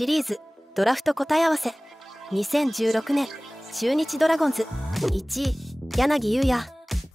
シリーズドラフト答え合わせ。2016年中日ドラゴンズ。1位柳優也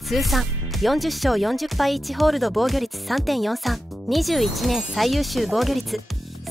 通算40勝40敗1ホールド防御率3.4321年最優秀防御率。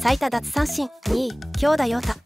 最多奪三振。2位京田陽太。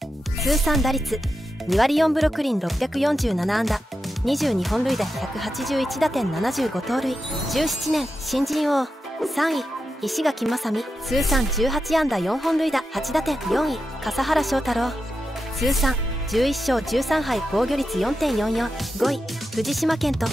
通算打率2割4ブロックリン647安打。22本塁打181打点75盗塁。17年新人王。3位石垣正美通算18安打4本塁打8打点4位笠原翔太郎。通算11勝13敗防御率4.445位藤島健人。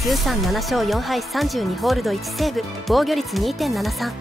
通算7勝4敗32ホールド1セーブ防御率2.736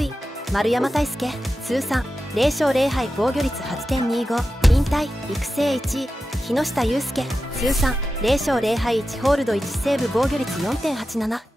位丸山大輔。通算0勝0敗防御率8.25引退育成1位木下雄介。通算0勝0敗1ホールド1セーブ防御率4.87